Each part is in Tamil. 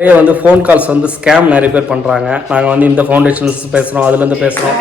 நிறைய வந்து ஃபோன் கால்ஸ் வந்து ஸ்கேம் நிறைய பேர் பண்ணுறாங்க நாங்கள் வந்து இந்த ஃபவுண்டேஷன்ஸ் பேசுகிறோம் அதுலேருந்து பேசுகிறோம்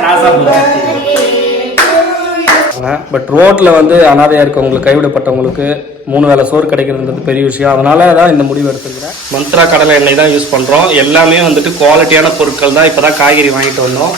பட் ரோட்டில் வந்து அனாதையாக இருக்கவங்களுக்கு கைவிடப்பட்டவங்களுக்கு மூணு வேளை சோறு கிடைக்கிறதுன்றது பெரிய விஷயம். அதனால தான் இந்த முடிவு எடுத்துக்கிறேன் மந்த்ரா கடலை எண்ணெய் தான் யூஸ் பண்ணுறோம் எல்லாமே வந்துட்டு குவாலிட்டியான பொருட்கள் தான் இப்போ தான் காய்கறி வாங்கிட்டு வந்தோம்.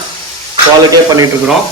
குவாலிட்டியாக பண்ணிகிட்ருக்குறோம்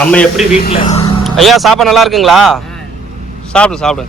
நம்ம எப்படி வீட்டில் ஐயா சாப்பாடு நல்லா இருக்குங்களா? சாப்பிடு சாப்பிடு.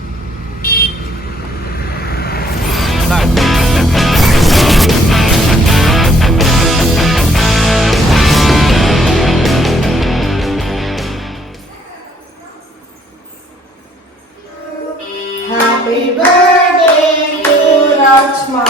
Happy birthday to Rajma.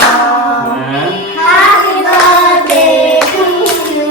Happy birthday to you.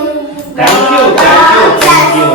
Thank you, thank you, thank you.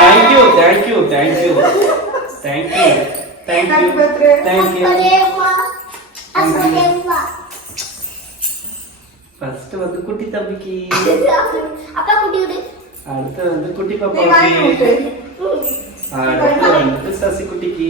Thank you, thank you, thank you. Thank you. Thank Happy you. birthday. Thank you. Apa first வந்து குட்டி தம்பிக்கு kudu kudu? அடுத்து வந்து குட்டி Ni main பாப்பாக்கு kudu. அடுத்து வந்து சசி குட்டிக்கு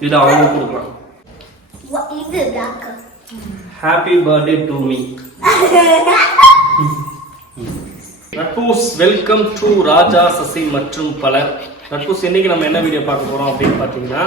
இது அவங்க கொடுக்கலாம் இது. ஹாப்பி பர்த்டே டு மீ நட்பூஸ் வெல்கம் டு ராஜா சசி மற்றும் பலர் நட்பூஸ் இன்னைக்கு நம்ம என்ன வீடியோ பார்க்க போறோம் அப்படின்னு பார்த்தீங்கன்னா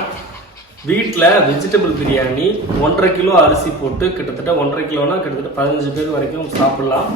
வீட்டில் வெஜிடபிள் பிரியாணி ஒன்றரை கிலோ அரிசி போட்டு கிட்டத்தட்ட ஒன்றரை கிலோனா கிட்டத்தட்ட பதினஞ்சு பேர் வரைக்கும் சாப்பிடலாம்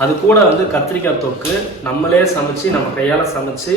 அது கூட வந்து கத்திரிக்காய் தொக்கு நம்மளே சமைச்சு நம்ம கையால் சமைச்சு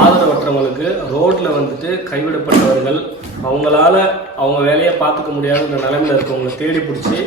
ஆதரவற்றவங்களுக்கு ரோட்டில் வந்துட்டு கைவிடப்பட்டவர்கள் அவங்களால அவங்க வேலையை பார்த்துக்க முடியாதுன்ற நிலைமையில் இருக்கவங்களை தேடி பிடிச்சி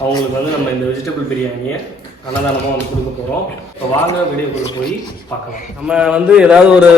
அவங்களுக்கு வந்து நம்ம இந்த வெஜிடபிள் பிரியாணியை அன்னதானமாக வந்து கொடுக்க போகிறோம் இப்போ வாங்க வீடியோக்குள்ளே போய் பார்க்கலாம். நம்ம வந்து ஏதாவது ஒரு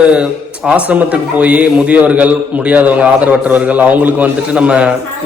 ஆசிரமத்துக்கு போய் முதியவர்கள் முடியாதவங்க ஆதரவற்றவர்கள் அவங்களுக்கு வந்துட்டு நம்ம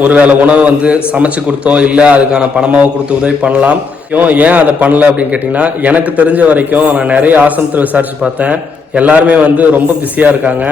ஒருவேளை உணவு வந்து சமைச்சு கொடுத்தோ இல்லை அதுக்கான பணமாக கொடுத்து உதவி பண்ணலாம். ஏன் அதை பண்ணல அப்படின்னு கேட்டிங்கன்னா எனக்கு தெரிஞ்ச வரைக்கும் நான் நிறைய ஆசிரமத்தில் விசாரித்து பார்த்தேன். எல்லாருமே வந்து ரொம்ப பிஸியாக இருக்காங்க.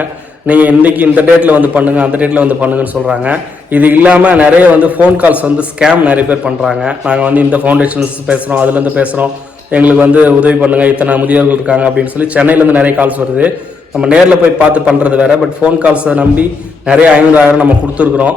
நீங்கள் இன்றைக்கி இந்த டேட்டில் வந்து பண்ணுங்கள் அந்த டேட்டில் வந்து பண்ணுங்கன்னு சொல்கிறாங்க இது இல்லாமல் நிறைய வந்து ஃபோன் கால்ஸ் வந்து ஸ்கேம் நிறைய பேர் பண்ணுறாங்க நாங்கள் வந்து இந்த ஃபவுண்டேஷன்ஸ் பேசுகிறோம் அதுலேருந்து பேசுகிறோம் எங்களுக்கு வந்து உதவி பண்ணுங்கள் இத்தனை முதியோர்கள் இருக்காங்க அப்படின்னு சொல்லி சென்னையிலேருந்து நிறைய கால்ஸ் வருது. நம்ம நேரில் போய் பார்த்து பண்ணுறது வேறு பட் ஃபோன் கால்ஸை நம்பி நிறைய ஐநூறு ஆயிரம் நம்ம கொடுத்துருக்குறோம்.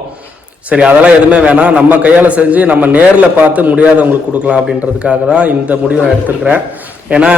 சரி அதெல்லாம் எதுவுமே வேணாம். நம்ம கையால் செஞ்சு நம்ம நேரில் பார்த்து முடியாதவங்களுக்கு கொடுக்கலாம் அப்படின்றதுக்காக தான் இந்த முடிவை நான் ஏன்னா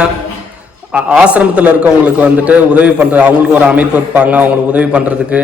ஆசிரமத்தில் இருக்கவங்களுக்கு வந்துட்டு உதவி பண்ணுறது அவங்களுக்கு ஒரு அமைப்பு இருப்பாங்க அவங்களுக்கு உதவி பண்ணுறதுக்கு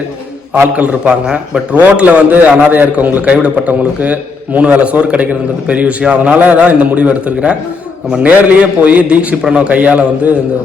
ஆட்கள் இருப்பாங்க. பட் ரோட்டில் வந்து அனாதையாக இருக்கவங்களுக்கு கைவிடப்பட்டவங்களுக்கு மூணு வேளை சோறு கிடைக்கிறதுன்றது பெரிய விஷயம். அதனால தான் இந்த முடிவு எடுத்துருக்குறேன். நம்ம நேர்லேயே போய் தீக்ஷி பிரணவ் கையால் வந்து இந்த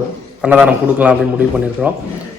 அன்னதானம் கொடுக்கலாம் அப்படின்னு முடிவு பண்ணியிருக்கிறோம்.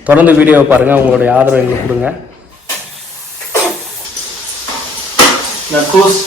தொடர்ந்து வீடியோவை பாருங்கள் உங்களுடைய ஆதரவு எங்களுக்கு கொடுங்க. நக்கூஸ்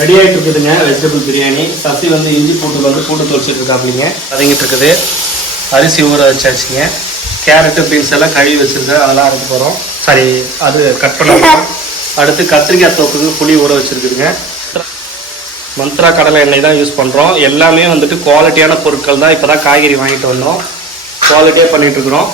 ரெடி ஆகிட்டு இருக்குதுங்க. வெஜிடபிள் பிரியாணி. சசி வந்து இஞ்சி பூட்டு வந்து பூட்டு தொளிச்சிட்டு இருக்காப்பிங்க வதங்கிட்டு இருக்குது அரிசி ஊற வச்சாச்சுங்க. கேரட்டு பீன்ஸ் எல்லாம் கழுவி வச்சுருக்கேன் அதெல்லாம் அரைக்க போகிறோம் சரி அது கட் பண்ணுறோம் அடுத்து கத்திரிக்காய் தோப்புக்கு புளி ஊற வச்சுருக்குதுங்க. மந்த்ரா கடலை எண்ணெய் தான் யூஸ் பண்ணுறோம் எல்லாமே வந்துட்டு குவாலிட்டியான பொருட்கள் தான். இப்போ தான் காய்கறி வாங்கிட்டு வந்தோம். குவாலிட்டியாக பண்ணிட்டு இருக்கிறோம்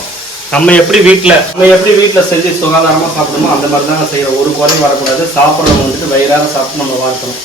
நம்ம எப்படி வீட்டில் நம்ம எப்படி வீட்டில் செஞ்சு சுகாதாரமாக சாப்பிடணுமோ அந்த மாதிரி தான் செய்கிறோம் ஒரு குறையும் வரக்கூடாது. சாப்பிட்றவங்க வந்துட்டு வயிறார சாப்பிட்டு நம்ம வாழ்க்கணும்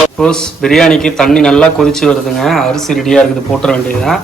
சப்போஸ் பிரியாணிக்கு தண்ணி நல்லா கொதிச்சு வருதுங்க. அரிசி ரெடியாக இருக்குது. போட்டுற வேண்டியதுதான்.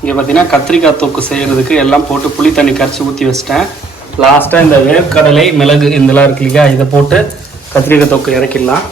இங்கே பார்த்தீங்கன்னா கத்திரிக்காய் தொக்கு செய்கிறதுக்கு எல்லாம் போட்டு புளி தண்ணி கரைச்சி ஊற்றி வச்சிட்டேன். லாஸ்ட்டாக இந்த வேர்க்கடலை மிளகு இதெல்லாம் இருக்கு இல்லையா? இதை போட்டு கத்திரிக்காய் தொக்கு இறக்கிடலாம்.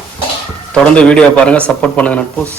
தொடர்ந்து வீடியோ பாருங்கள் சப்போர்ட் பண்ணுங்கள் நட்பூஸ்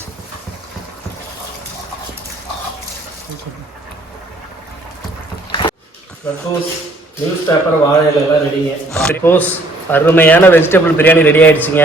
சப்போஸ் நியூஸ் பேப்பர் வாழை ரெடிங்க சப்போஸ் அருமையான வெஜிடபிள் பிரியாணி ரெடி ஆயிடுச்சுங்க.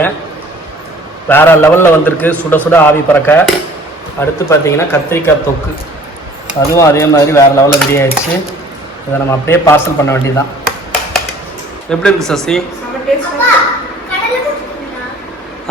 வேற லெவலில் வந்திருக்கு. சுட சுட ஆவி பறக்க. அடுத்து பார்த்தீங்கன்னா கத்திரிக்காய் தொக்கு. அதுவும் அதே மாதிரி வேற லெவலில் ரெடி ஆயிடுச்சு. இதை நம்ம அப்படியே பார்சல் பண்ண வேண்டியதுதான். எப்படி இருக்கு சசி?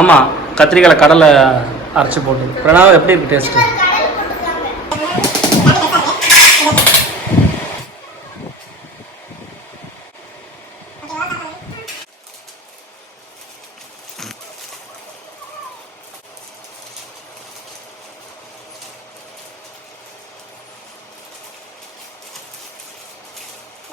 ஆமாம் கத்திரிக்காயில் கடலை அரைச்சி போட்டு. பிரணாவ் எப்படி இருக்கு டேஸ்ட்டு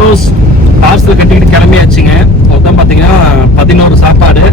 சப்போஸ் பார்சல் கட்டிக்கிட்டு கிளம்பியாச்சுங்க. மொத்தம் பார்த்தீங்கன்னா பதினோரு சாப்பாடு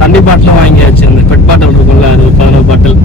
தண்ணி பாட்டிலும் வாங்கியாச்சு. அந்த பெட் பாட்டில் இருக்கும்ல அது பதினோரு பாட்டில்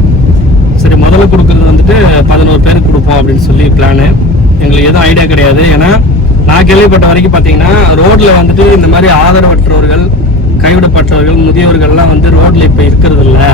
சரி முதல்ல கொடுக்குறது வந்துட்டு பதினோரு பேருக்கு கொடுப்போம் அப்படின்னு சொல்லி பிளானு எங்களுக்கு எதுவும் ஐடியா கிடையாது. ஏன்னா நான் கேள்விப்பட்ட வரைக்கும் பார்த்தீங்கன்னா ரோட்ல வந்துட்டு இந்த மாதிரி ஆதரவற்றவர்கள் கைவிடப்பட்டவர்கள் முதியோர்கள்லாம் வந்து ரோட்ல இப்போ இருக்கிறது இல்லை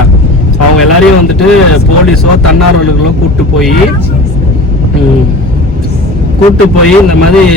அவங்க எல்லாரையும் வந்துட்டு போலீஸோ தன்னார்வலர்களோ கூப்பிட்டு போய் கூட்டு போய் இந்த மாதிரி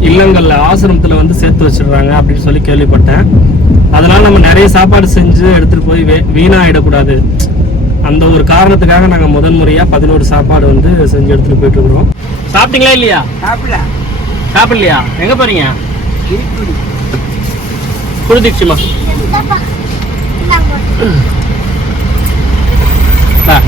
இல்லங்கள்ல ஆசிரமத்துல வந்து சேர்த்து வச்சிடுறாங்க அப்படின்னு சொல்லி கேள்விப்பட்டேன். அதனால நம்ம நிறைய சாப்பாடு செஞ்சு எடுத்துட்டு போய் வே- வீணாயிடக்கூடாது. அந்த ஒரு காரணத்துக்காக நாங்க முதல் முறையா பதினோரு சாப்பாடு வந்து செஞ்சு எடுத்துட்டு போயிட்டு இருக்கிறோம். சாப்பிட்டீங்களா இல்லையா? சாப்பிடல. சாப்பிடலையா? எங்க போறீங்க. இந்தாங்க.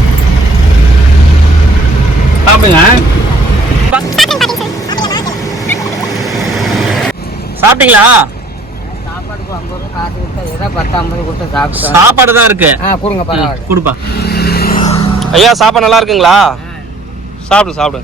சாப்பிடுங்க. சாப்பிட்டேன் சாப்பாடு தான் இருக்கு. கொடுப்பா. ஐயா சாப்பாடு நல்லா இருக்குங்களா? சாப்பிடு சாப்பிடு.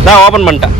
இந்தா. ஓபன் பண்ணிட்டேன்.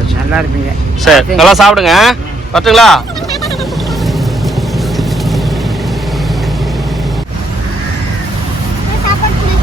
வச்சு. நல்லா இருப்பீங்க. சரி நல்லா சாப்பிடுங்க. வரட்டுங்களா சாப்பாடு கொடு.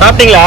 சாப்பிட்டீங்களா?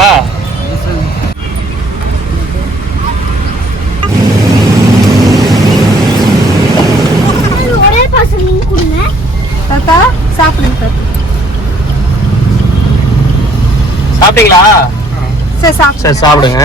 தாத்தா சாப்பிடுங்க தாத்தா. சாப்பிட்டீங்களா? சரி சாப்பிடு சரி சாப்பிடுங்க.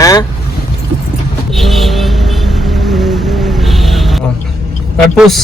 கட்பூஸ்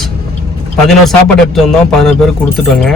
பதினோரு சாப்பாடு எடுத்து வந்தோம். பதினோரு பேருக்கு கொடுத்துட்டோங்க.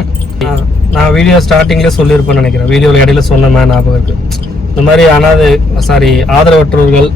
நான் வீடியோ ஸ்டார்டிங்லேயே சொல்லியிருப்பேன்னு நினைக்கிறேன். வீடியோவில் இடையில சொன்னேன் ஞாபகம் இருக்குது இந்த மாதிரி அனாதை சாரி ஆதரவற்றவர்கள்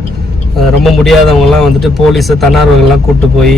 ரொம்ப முடியாதவங்கலாம் வந்துட்டு போலீஸ் தன்னார்வர்கள்லாம் கூப்பிட்டு போய்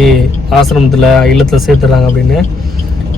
ஆசிரமத்தில் இல்லத்தில் சேர்த்துறாங்க அப்படின்னு.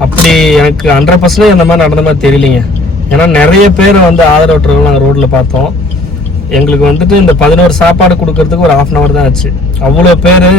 அப்படி எனக்கு ஹண்ட்ரட் பர்சன்டேஜ் அந்த மாதிரி நடந்த மாதிரி தெரியலிங்க. ஏன்னா நிறைய பேர் வந்து ஆதரவற்றவர்கள் நாங்கள் ரோட்டில் பார்த்தோம். எங்களுக்கு வந்துட்டு இந்த பதினோரு சாப்பாடு கொடுக்கறதுக்கு ஒரு half அன் ஹவர் தான் ஆச்சு. அவ்வளோ பேர்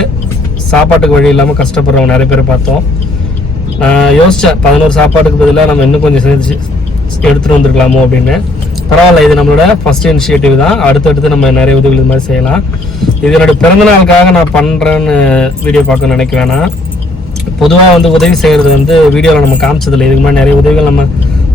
சாப்பாட்டுக்கு வழி இல்லாமல் கஷ்டப்படுறவங்க நிறைய பேர் பார்த்தோம். யோசித்தேன் பதினோரு சாப்பாட்டுக்கு பதிலாக நம்ம இன்னும் கொஞ்சம் சேர்த்து எடுத்துகிட்டு வந்துருக்கலாமோ அப்படின்னு. பரவாயில்ல இது நம்மளோட ஃபர்ஸ்ட் இனிஷியேட்டிவ் தான். அடுத்தடுத்து நம்ம நிறைய உதவிகள் இது மாதிரி செய்யலாம். இது என்னோட பிறந்தநாளுக்காக நான் பண்ணுறேன்னு வீடியோ பார்க்க நினைக்க வேணாம். பொதுவாக வந்து உதவி செய்கிறது வந்து வீடியோவில் நம்ம காமிச்சதில்லை. இதுக்கு மாதிரி நிறைய உதவிகள் நம்ம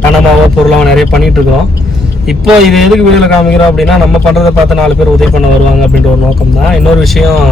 பணமாவோ பொருளாவோ நிறைய பண்ணிகிட்ருக்கோம் இருக்கிறோம் இப்போ இது எதுக்கு வீடியோவில் காமிக்கிறோம் அப்படின்னா நம்ம பண்ணுறதை பார்த்து நாலு பேர் உதவி பண்ண வருவாங்க அப்படின்ற ஒரு நோக்கம் தான். இன்னொரு விஷயம்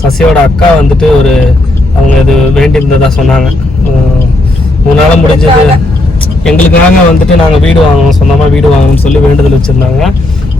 சசியோட அக்கா வந்துட்டு ஒரு அவங்க இது வேண்டியிருந்ததாக சொன்னாங்க. உன்னால முடிஞ்சது. எங்களுக்காக வந்துட்டு நாங்கள் வீடு வாங்கணும் சொந்தமாக வீடு வாங்கணும்னு சொல்லி வேண்டுதல் வச்சுருந்தாங்க.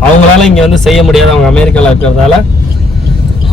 அவங்களால இங்கே வந்து செய்ய முடியாது அவங்க அமெரிக்காவில் இருக்கிறதால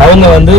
அவங்க வந்து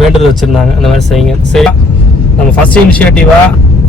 வேண்டுதல் வச்சிருந்தாங்க. அந்த மாதிரி செய்யுங்க. சரி. நம்ம ஃபர்ஸ்ட் இனிஷியேட்டிவா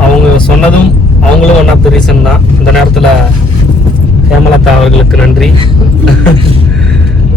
அவங்க சொன்னதும் அவங்களும் ஒன் ஆஃப் த ரீசன் தான். இந்த நேரத்தில் ஹேமலதா அவர்களுக்கு நன்றி.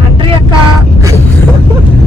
நன்றி அக்கா.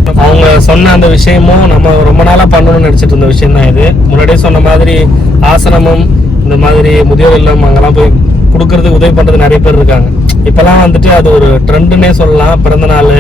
அவங்க சொன்ன அந்த விஷயமும் நம்ம ரொம்ப நாளா பண்ணணும்னு நினைச்சிட்டு இருந்த விஷயம் தான் இது. முன்னாடியே சொன்ன மாதிரி ஆசிரமம் இந்த மாதிரி முதியோர் இல்லம் அங்கெல்லாம் போய் கொடுக்கறதுக்கு உதவி பண்றது நிறைய பேர் இருக்காங்க. இப்பெல்லாம் வந்துட்டு அது ஒரு ட்ரெண்டுன்னே சொல்லலாம். பிறந்த நாள்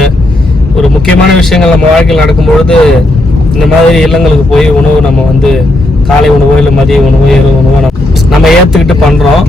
ஒரு முக்கியமான விஷயங்கள் நம்ம வாழ்க்கையில் நடக்கும்பொழுது இந்த மாதிரி இல்லங்களுக்கு போய் உணவு நம்ம வந்து காலை உணவோ இல்லை மதிய உணவோ இரவு உணவோ நம்ம- ஏற்றுக்கிட்டு பண்ணுறோம்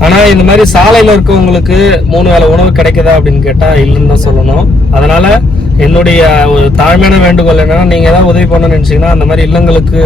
ஆனால் இந்த மாதிரி சாலையில் இருக்கவங்களுக்கு மூணு வேளை உணவு கிடைக்குதா அப்படின்னு கேட்டால் இல்லைன்னு தான் சொல்லணும். அதனால என்னுடைய ஒரு தாழ்மையான வேண்டுகோள் என்னன்னா நீங்க ஏதாவது உதவி பண்ணணும்னு நினைச்சீங்கன்னா அந்த மாதிரி இல்லங்களுக்கு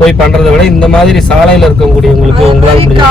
போய் பண்றதை விட இந்த மாதிரி சாலையில இருக்கக்கூடியவங்களுக்கு உங்களால முடிஞ்ச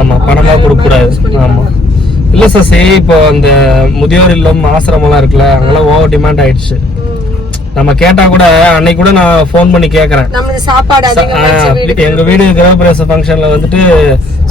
ஆமா பணமா கொடுக்க கூடாது. ஆமா. இல்ல சசி இப்போ அந்த முதியோர் இல்லம் ஆசிரமம்லாம் இருக்குல்ல அங்கெல்லாம் ஓவர் டிமாண்ட் ஆயிடுச்சு. நம்ம கேட்டா கூட அன்னைக்கு கூட நான் ஃபோன் பண்ணி கேக்குறேன். எங்க வீடு கிரகப்பிரவேச ஃபங்க்ஷன்ல வந்துட்டு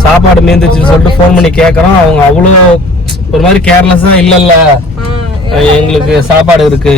சாப்பாடு மீந்துச்சுன்னு சொல்லிட்டு ஃபோன் பண்ணி கேக்குறோம். அவங்க அவ்வளோ ஒரு மாதிரி கேர்லெஸ்ஸா இல்ல இல்ல எங்களுக்கு சாப்பாடு இருக்கு.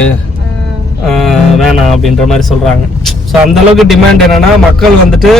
வேணாம் அப்படின்ற மாதிரி சொல்றாங்க. ஸோ அந்த அளவுக்கு டிமாண்ட் என்னன்னா மக்கள் வந்துட்டு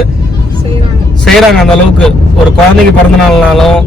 செய்றாங்க. அந்த அளவுக்கு. ஒரு குழந்தைக்கு பிறந்த நாள்னாலும்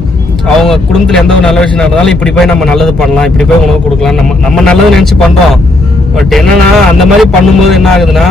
அவங்க குடும்பத்துல எந்த ஒரு நல்ல விஷயம் நடந்தாலும் இப்படி போய் நம்ம நல்லது பண்ணலாம் இப்படி போய் உணவு கொடுக்கலாம். நம்ம நம்ம நல்லது நினைச்சு பண்றோம். பட் என்னன்னா அந்த மாதிரி பண்ணும்போது என்ன ஆகுதுன்னா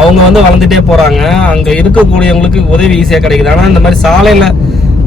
அவங்க வந்து வளர்ந்துட்டே போறாங்க. அங்க இருக்கக்கூடியவங்களுக்கு உதவி ஈஸியா கிடைக்குது. ஆனா இந்த மாதிரி சாலையில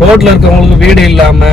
ரோட்ல இருக்கவங்களுக்கு வீடு இல்லாம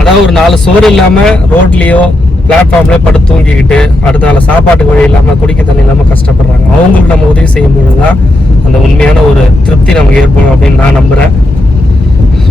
அதாவது ஒரு நாலு சோறு இல்லாம ரோட்லயோ பிளாட்ஃபார்ம்ல படுத்து தூங்கிக்கிட்டு அடுத்த நாள் சாப்பாட்டுக்கு வழி இல்லாம குடிக்க தண்ணி இல்லாம கஷ்டப்படுறாங்க. அவங்களுக்கு நம்ம உதவி செய்யும் பொழுதுதான் அந்த உண்மையான ஒரு திருப்தி நமக்கு ஏற்படும் அப்படின்னு நான் நம்புறேன்.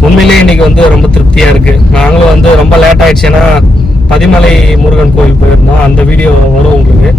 உண்மையிலேயே இன்னைக்கு வந்து ரொம்ப திருப்தியா இருக்கு. நாங்களும் வந்து ரொம்ப லேட் ஆயிடுச்சு. ஏன்னா பதிமலை முருகன் கோயில் போயிருந்தோம். அந்த வீடியோ வரும் உங்களுக்கு.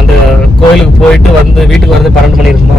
அந்த கோயிலுக்கு போயிட்டு வந்து வீட்டுக்கு வரது பன்னெண்டு மணி இருக்குமா?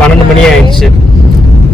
பன்னெண்டு மணி ஆயிடுச்சு.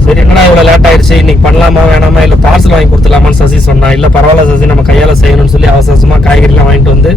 சரி என்னடா இவ்வளோ லேட் ஆயிடுச்சு? இன்னைக்கு பண்ணலாமா வேணாமா? இல்லை பார்சல் வாங்கி கொடுத்துலாமான்னு சசி சொன்னா இல்லை பரவாயில்ல சசி நம்ம கையால் செய்யணும்னு சொல்லி அவசரமாக காய்கறிலாம் வாங்கிட்டு வந்து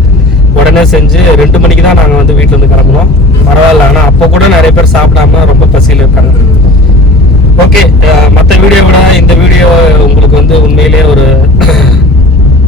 உடனே செஞ்சு ரெண்டு மணிக்கு தான் நாங்கள் வந்து வீட்டில் வந்து கிளம்புனோம். பரவாயில்ல ஆனால் அப்போ கூட நிறைய பேர் சாப்பிடாம ரொம்ப பசியில் இருக்காங்க. ஓகே மற்ற வீடியோ விட இந்த வீடியோ உங்களுக்கு வந்து உண்மையிலேயே ஒரு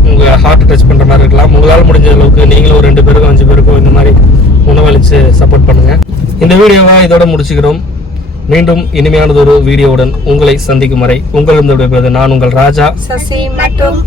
உங்கள் ஹார்ட் டச் பண்ணுற மாதிரி இருக்கலாம். உங்களால் முடிஞ்ச அளவுக்கு நீங்களும் ஒரு ரெண்டு பேருக்கும் அஞ்சு பேருக்கும் இந்த மாதிரி உணவளித்து சப்போர்ட் பண்ணுங்கள் இந்த வீடியோவை இதோட முடிச்சுக்கிறோம். மீண்டும் இனிமையானதொரு வீடியோவுடன் உங்களை சந்திக்கும் வரை உங்களிடம் நான் உங்கள் ராஜா சசி மற்றும்